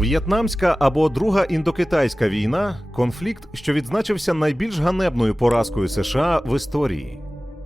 В'єтнамська або Друга індокитайська війна конфлікт, що відзначився найбільш ганебною поразкою США в історії.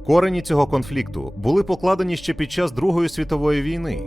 Корені цього конфлікту були покладені ще під час Другої світової війни.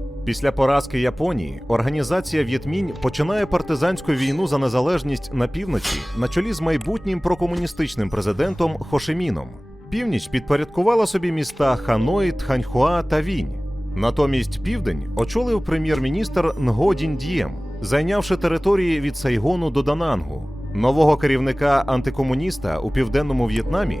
Після поразки Японії організація В'єтмінь починає партизанську війну за незалежність на півночі на чолі з майбутнім прокомуністичним президентом Хошиміном. Північ підпорядкувала собі міста Ханой, Тханьхуа та Вінь. Натомість південь очолив прем'єр-міністр Нго Діндієм, зайнявши території від Сайгону до Данангу. Нового керівника антикомуніста у південному В'єтнамі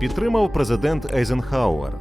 підтримав президент Ейзенхауер.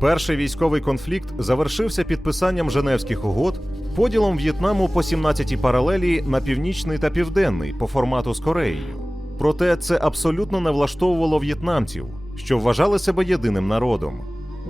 Перший військовий конфлікт завершився підписанням Женевських угод, поділом В'єтнаму по 17 паралелі на північний та південний по формату з Кореєю. Проте це абсолютно не влаштовувало в'єтнамців, що вважали себе єдиним народом.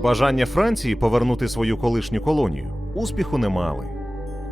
Бажання Франції повернути свою колишню колонію успіху не мали.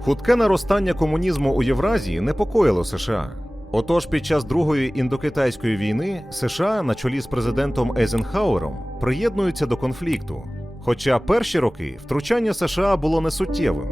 Хутке наростання комунізму у Євразії непокоїло США. Отож, під час Другої індокитайської війни США на чолі з президентом Ейзенхауером приєднуються до конфлікту. Хоча перші роки втручання США було несуттєвим.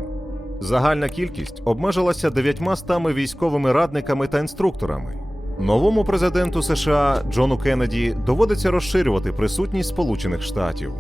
Загальна кількість обмежилася 900 військовими радниками та інструкторами. Новому президенту США Джону Кеннеді доводиться розширювати присутність Сполучених Штатів.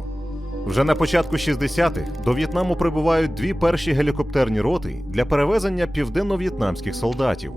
Вже на початку 60-х до В'єтнаму прибувають дві перші гелікоптерні роти для перевезення південно-в'єтнамських солдатів.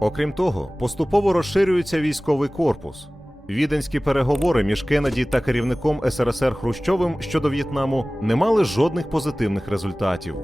Окрім того, поступово розширюється військовий корпус. Віденські переговори між Кеннеді та керівником СРСР Хрущовим щодо В'єтнаму не мали жодних позитивних результатів.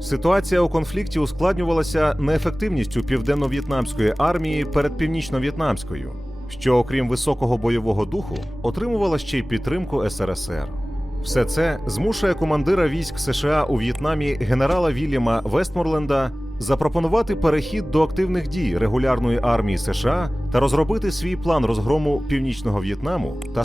Ситуація у конфлікті ускладнювалася неефективністю південно-в'єтнамської армії перед північно-в'єтнамською, що, окрім високого бойового духу, отримувала ще й підтримку СРСР. Все це змушує командира військ США у В'єтнамі генерала Вільяма Вестморленда запропонувати перехід до активних дій регулярної армії США та розробити свій план розгрому північного В'єтнаму та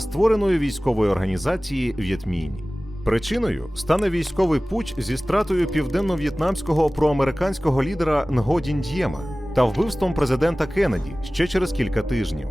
створеної військової організації В'єтмінь. Причиною стане військовий путч зі стратою південно-в'єтнамського проамериканського лідера Нго Дінд'єма та вбивством президента Кеннеді ще через кілька тижнів.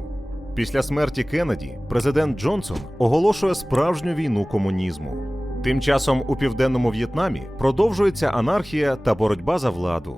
Після смерті Кеннеді президент Джонсон оголошує справжню війну комунізму. Тим часом у південному В'єтнамі продовжується анархія та боротьба за владу.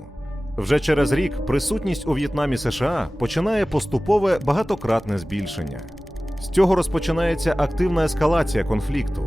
Вже через рік присутність у В'єтнамі США починає поступове багатократне збільшення. З цього розпочинається активна ескалація конфлікту.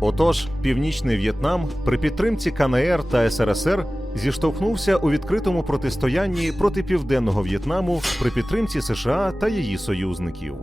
Отож, північний В'єтнам при підтримці КНР та СРСР зіштовхнувся у відкритому протистоянні проти південного В'єтнаму при підтримці США та її союзників.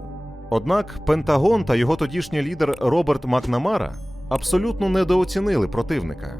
Однак Пентагон та його тодішній лідер Роберт Макнамара абсолютно недооцінили противника.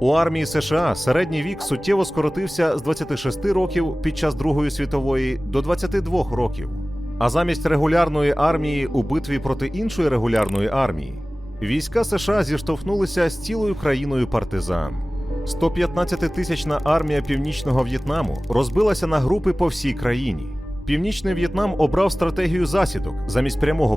У армії США середній вік суттєво скоротився з 26 років під час Другої світової до 22 років. А замість регулярної армії у битві проти іншої регулярної армії війська США зіштовхнулися з цілою країною партизан. 115-тисячна армія Північного В'єтнаму розбилася на групи по всій країні. Північний В'єтнам обрав стратегію засідок замість прямого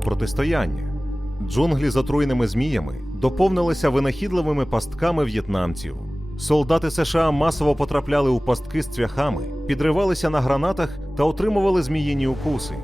протистояння. Джунглі з отруйними зміями доповнилися винахідливими пастками в'єтнамців. Солдати США масово потрапляли у пастки з цвяхами, підривалися на гранатах та отримували зміїні укуси.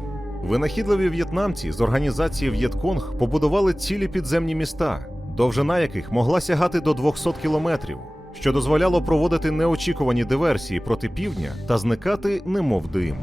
Винахідливі в'єтнамці з організації В'єтконг побудували цілі підземні міста, довжина яких могла сягати до 200 кілометрів, що дозволяло проводити неочікувані диверсії проти півдня та зникати немов дим.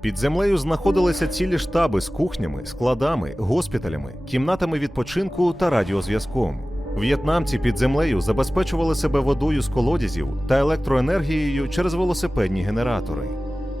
Під землею знаходилися цілі штаби з кухнями, складами, госпіталями, кімнатами відпочинку та радіозв'язком. В'єтнамці під землею забезпечували себе водою з колодязів та електроенергією через велосипедні генератори.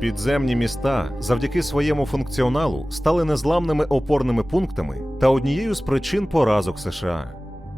Підземні міста завдяки своєму функціоналу стали незламними опорними пунктами та однією з причин поразок США.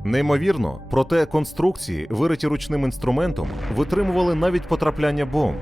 Неймовірно, проте конструкції, вириті ручним інструментом, витримували навіть потрапляння бомб.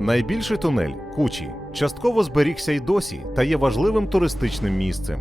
Найбільший тунель Кучі частково зберігся й досі та є важливим туристичним місцем.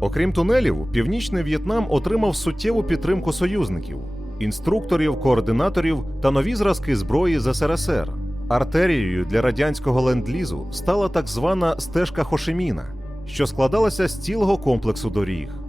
Окрім тунелів, північний В'єтнам отримав суттєву підтримку союзників, інструкторів, координаторів та нові зразки зброї з СРСР. Артерією для радянського ленд-лізу стала так звана стежка Хошиміна, що складалася з цілого комплексу доріг.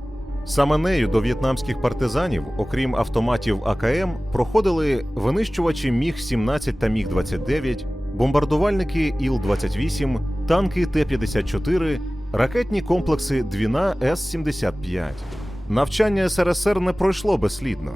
Саме нею до в'єтнамських партизанів, окрім автоматів АКМ, проходили винищувачі Міг-17 та Міг-29, бомбардувальники Іл-28, танки Т-54, ракетні комплекси Двіна С-75. Навчання СРСР не пройшло безслідно.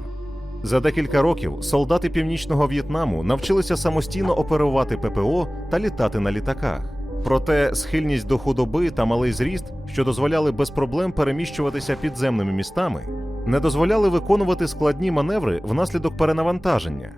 За декілька років солдати північного В'єтнаму навчилися самостійно оперувати ППО та літати на літаках. Проте схильність до худоби та малий зріст, що дозволяли без проблем переміщуватися підземними містами, не дозволяли виконувати складні маневри внаслідок перенавантаження.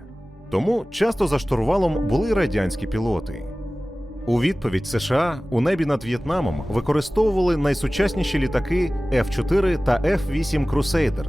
Тому часто за штурвалом були радянські пілоти. У відповідь США у небі над В'єтнамом використовували найсучасніші літаки F-4 та F-8 Crusader.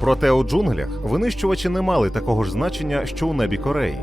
Проте у джунглях винищувачі не мали такого ж значення, що у небі Кореї.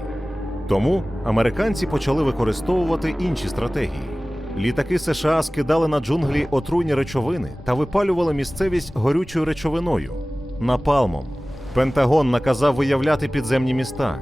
Тому американці почали використовувати інші стратегії. Літаки США скидали на джунглі отруйні речовини та випалювали місцевість горючою речовиною напалмом. Пентагон наказав виявляти підземні міста.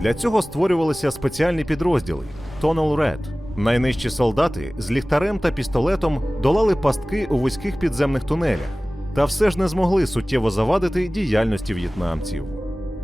Для цього створювалися спеціальні підрозділи Tunnel Red. Найнижчі солдати з ліхтарем та пістолетом долали пастки у вузьких підземних тунелях, та все ж не змогли суттєво завадити діяльності в'єтнамців.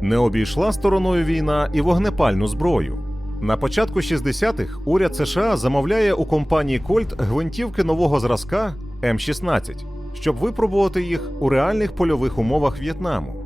Не обійшла стороною війна і вогнепальну зброю. На початку 60-х уряд США замовляє у компанії Colt гвинтівки нового зразка М16, щоб випробувати їх у реальних польових умовах В'єтнаму.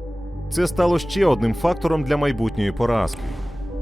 Це стало ще одним фактором для майбутньої поразки.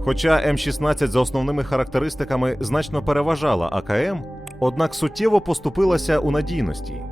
Хоча М16 за основними характеристиками значно переважала АКМ, однак суттєво поступилася у надійності.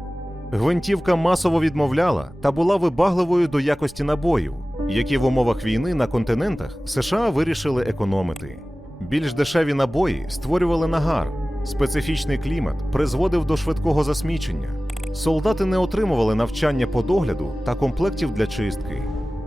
Гвинтівка масово відмовляла та була вибагливою до якості набоїв, які в умовах війни на континентах США вирішили економити. Більш дешеві набої створювали нагар, специфічний клімат призводив до швидкого засмічення. Солдати не отримували навчання по догляду та комплектів для чистки.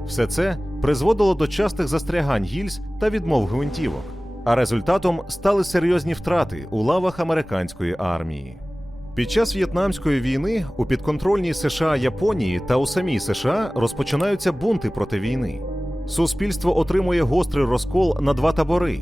Все це призводило до частих застрягань гільз та відмов гвинтівок, а результатом стали серйозні втрати у лавах американської армії. Під час В'єтнамської війни у підконтрольній США Японії та у самій США розпочинаються бунти проти війни. Суспільство отримує гострий розкол на два табори: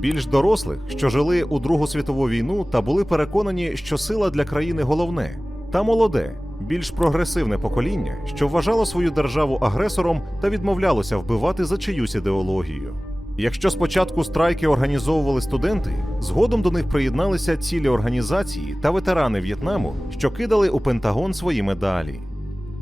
більш дорослих, що жили у Другу світову війну та були переконані, що сила для країни головне, та молоде, більш прогресивне покоління, що вважало свою державу агресором та відмовлялося вбивати за чиюсь ідеологію. Якщо спочатку страйки організовували студенти, згодом до них приєдналися цілі організації та ветерани В'єтнаму, що кидали у Пентагон свої медалі.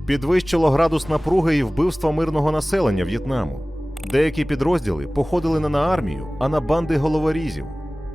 Підвищило градус напруги і вбивства мирного населення В'єтнаму. Деякі підрозділи походили не на армію, а на банди головорізів.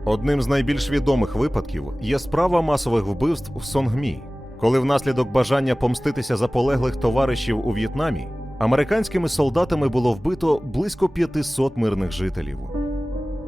Одним з найбільш відомих випадків є справа масових вбивств в Сонгмі, коли внаслідок бажання помститися за полеглих товаришів у В'єтнамі американськими солдатами було вбито близько 500 мирних жителів.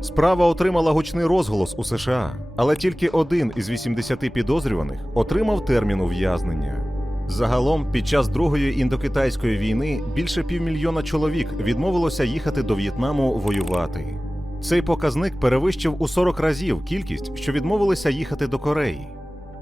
Справа отримала гучний розголос у США, але тільки один із 80 підозрюваних отримав термін ув'язнення. Загалом, під час Другої індокитайської війни більше півмільйона чоловік відмовилося їхати до В'єтнаму воювати. Цей показник перевищив у 40 разів кількість, що відмовилися їхати до Кореї.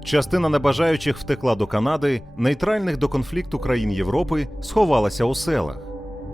Частина небажаючих втекла до Канади, нейтральних до конфлікту країн Європи сховалася у селах.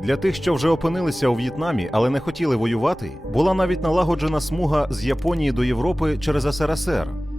Для тих, що вже опинилися у В'єтнамі, але не хотіли воювати, була навіть налагоджена смуга з Японії до Європи через СРСР.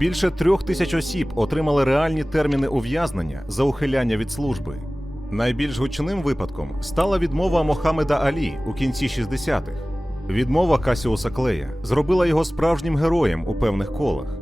Більше трьох тисяч осіб отримали реальні терміни ув'язнення за ухиляння від служби. Найбільш гучним випадком стала відмова Мохамеда Алі у кінці 60-х. Відмова Касіуса Клея зробила його справжнім героєм у певних колах.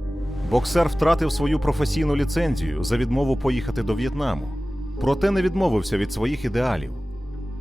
Боксер втратив свою професійну ліцензію за відмову поїхати до В'єтнаму, проте не відмовився від своїх ідеалів.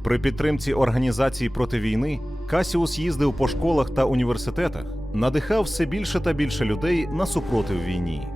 При підтримці організації проти війни Касіус їздив по школах та університетах, надихав все більше та більше людей на супротив війні.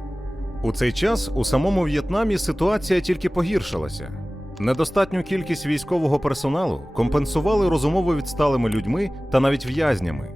У цей час у самому В'єтнамі ситуація тільки погіршилася. Недостатню кількість військового персоналу компенсували розумово відсталими людьми та навіть в'язнями.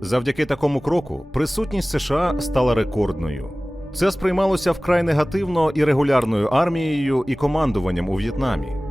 Завдяки такому кроку присутність США стала рекордною. Це сприймалося вкрай негативно і регулярною армією і командуванням у В'єтнамі.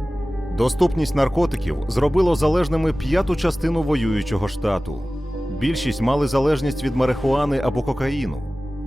Доступність наркотиків зробило залежними п'яту частину воюючого штату. Більшість мали залежність від марихуани або кокаїну.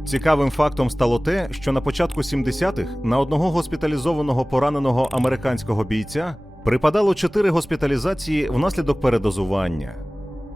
Цікавим фактом стало те, що на початку 70-х на одного госпіталізованого пораненого американського бійця припадало 4 госпіталізації внаслідок передозування.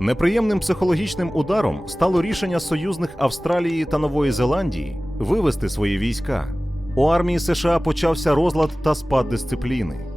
Неприємним психологічним ударом стало рішення союзних Австралії та Нової Зеландії вивести свої війська. У армії США почався розлад та спад дисципліни.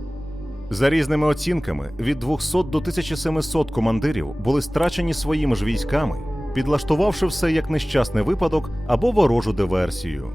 За різними оцінками, від 200 до 1700 командирів були страчені своїми ж військами, підлаштувавши все як нещасний випадок або ворожу диверсію.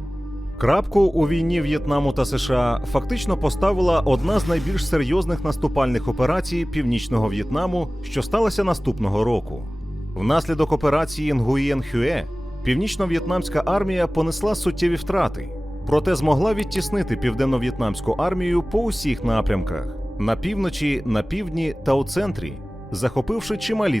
Крапку у війні В'єтнаму та США фактично поставила одна з найбільш серйозних наступальних операцій Північного В'єтнаму, що сталася наступного року. Внаслідок операції Нгуєн Хюе північно-в'єтнамська армія понесла суттєві втрати, проте змогла відтіснити південно-в'єтнамську армію по усіх напрямках на півночі, на півдні та у центрі, захопивши чималі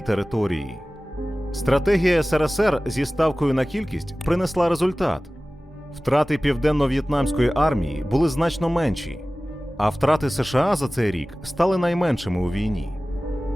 території. Стратегія СРСР зі ставкою на кількість принесла результат. Втрати південно-в'єтнамської армії були значно менші, а втрати США за цей рік стали найменшими у війні.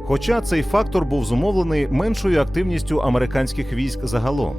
Хоча цей фактор був зумовлений меншою активністю американських військ загалом.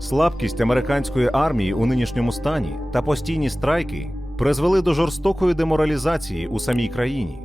Слабкість американської армії у нинішньому стані та постійні страйки призвели до жорстокої деморалізації у самій країні.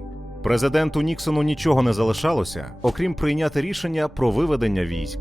Президенту Ніксону нічого не залишалося, окрім прийняти рішення про виведення військ.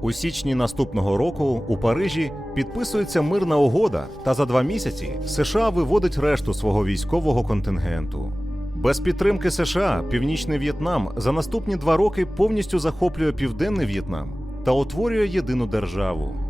У січні наступного року у Парижі підписується мирна угода, та за два місяці США виводить решту свого військового контингенту. Без підтримки США Північний В'єтнам за наступні два роки повністю захоплює Південний В'єтнам та утворює єдину державу.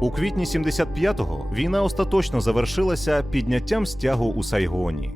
У квітні 75-го війна остаточно завершилася підняттям стягу у Сайгоні.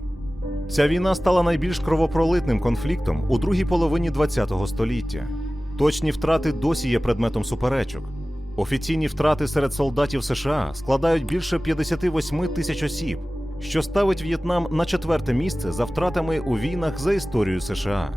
Ця війна стала найбільш кровопролитним конфліктом у другій половині ХХ століття. Точні втрати досі є предметом суперечок. Офіційні втрати серед солдатів США складають більше 58 тисяч осіб, що ставить В'єтнам на четверте місце за втратами у війнах за історію США.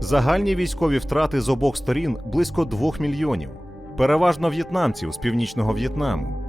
Загальні військові втрати з обох сторін близько 2 мільйонів, переважно в'єтнамців з північного В'єтнаму.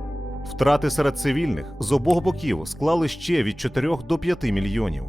Втрати серед цивільних з обох боків склали ще від 4 до 5 мільйонів.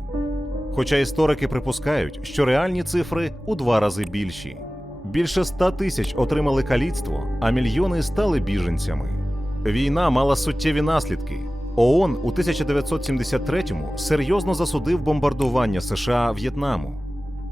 Хоча історики припускають, що реальні цифри у два рази більші. Більше 100 тисяч отримали каліцтво, а мільйони стали біженцями. Війна мала суттєві наслідки. ООН у 1973-му серйозно засудив бомбардування США В'єтнаму.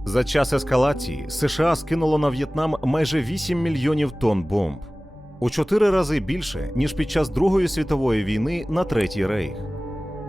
За час ескалації США скинуло на В'єтнам майже 8 мільйонів тонн бомб, у чотири рази більше, ніж під час Другої світової війни на Третій рейх.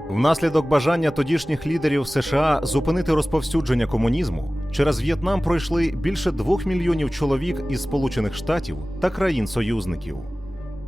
Внаслідок бажання тодішніх лідерів США зупинити розповсюдження комунізму, через В'єтнам пройшли більше двох мільйонів чоловік із Сполучених Штатів та країн-союзників.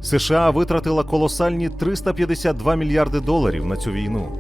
США витратила колосальні 352 мільярди доларів на цю війну.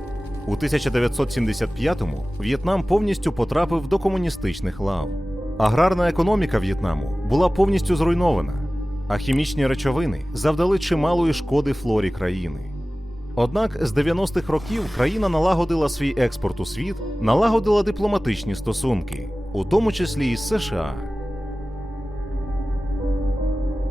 У 1975-му В'єтнам повністю потрапив до комуністичних лав. Аграрна економіка В'єтнаму була повністю зруйнована, а хімічні речовини завдали чималої шкоди флорі країни. Однак з 90-х років країна налагодила свій експорт у світ, налагодила дипломатичні стосунки, у тому числі із США.